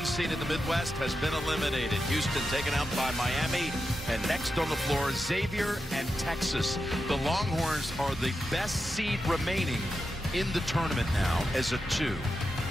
one seed in the Midwest has been eliminated. Houston taken out by Miami. And next on the floor, Xavier and Texas. The Longhorns are the best seed remaining in the tournament now as a two.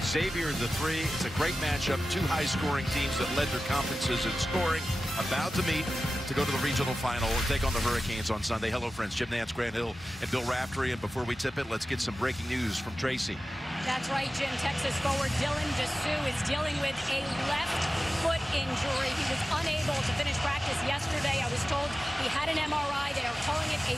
Xavier the three. It's a great matchup. Two high-scoring teams that led their conferences in scoring about to meet to go to the regional final and take on the Hurricanes on Sunday. Hello, friends. Jim Nantz, Grant Hill, and Bill Raftery. And before we tip it, let's get some breaking news from Tracy. That's right, Jim. Texas forward Dylan Disu is dealing with a left foot injury. He was unable to finish practice yesterday. I was told he had an MRI. They are calling it a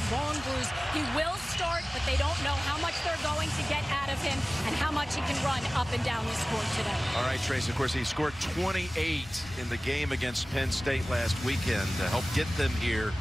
bone bruise. He will start, but they don't know how much they're going to get out of him and how much he can run up and down this court today. Tracy. Of course, he scored 28 in the game against Penn State last weekend to help get them here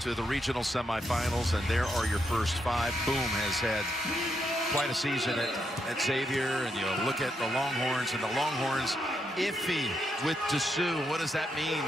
to the regional semifinals, and there are your first five. Boum has had quite a season at, at Xavier, and you look at the Longhorns, and the Longhorns iffy with Disu. What does that mean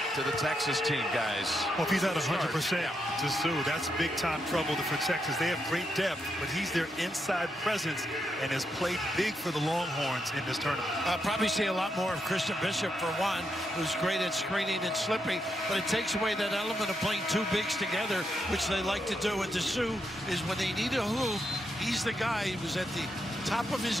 to the Texas team, guys? Well, if he's at 100%, Disu, that's big time trouble for Texas. They have great depth, but he's their inside presence and has played big for the Longhorns in this tournament. I'll probably see a lot more of Christian Bishop for one, who's great at screening and slipping, but it takes away that element of playing two bigs together, which they like to do. And Disu is when they need a hoop, he's the guy who was at the top of his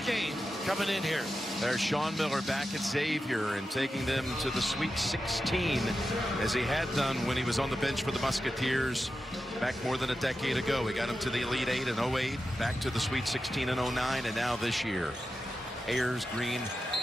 game coming in here. There's Sean Miller back at Xavier and taking them to the Sweet 16 as he had done when he was on the bench for the Musketeers back more than a decade ago. He got them to the Elite 8 in 08, back to the Sweet 16 in 09, and now this year. Ayers, Green,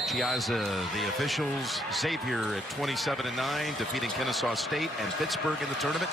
Chiazza, the officials. Xavier at 27 and 9, defeating Kennesaw State and Pittsburgh in the tournament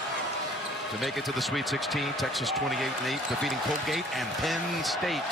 to make it to the Sweet 16. Texas 28 and 8, defeating Colgate and Penn State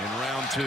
in round two.